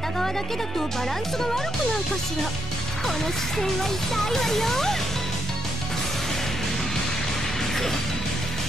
片側だけだとバランスが悪くないかしら。この視線は痛いわよ。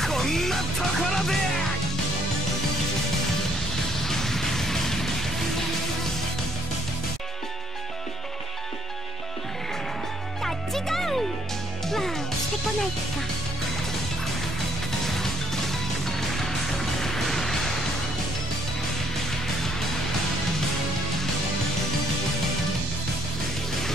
こんなところで。タッチダウン。まあしてこないか。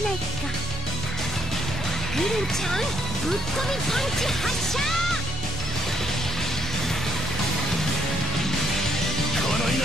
ないか。グルンちゃんぶっ飛びパンチ発射！この命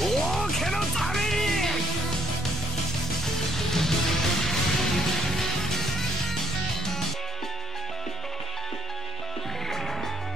王家のために。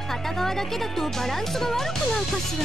片側だけだとバランスが悪くないかしら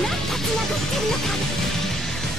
何発殴ってるのか。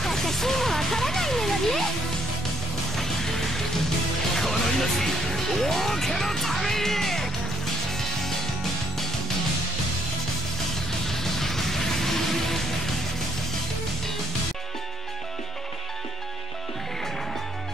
私にもわからないのよね。この命王家のために。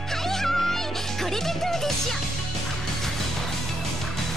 はいはい。これでどうでしょう。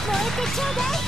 燃えてちょうだい。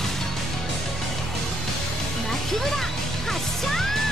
巻き村発射。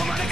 こまでか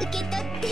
受け取って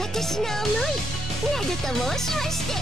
私の思いなどと申しまして。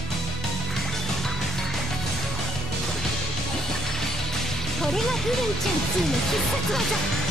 これがグルンちゃん2の必殺技。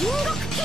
金国金。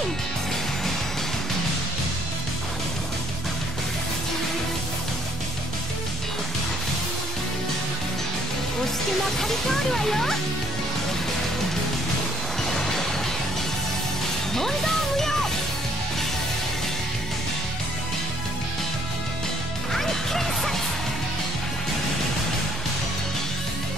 押してまかり通るわよ。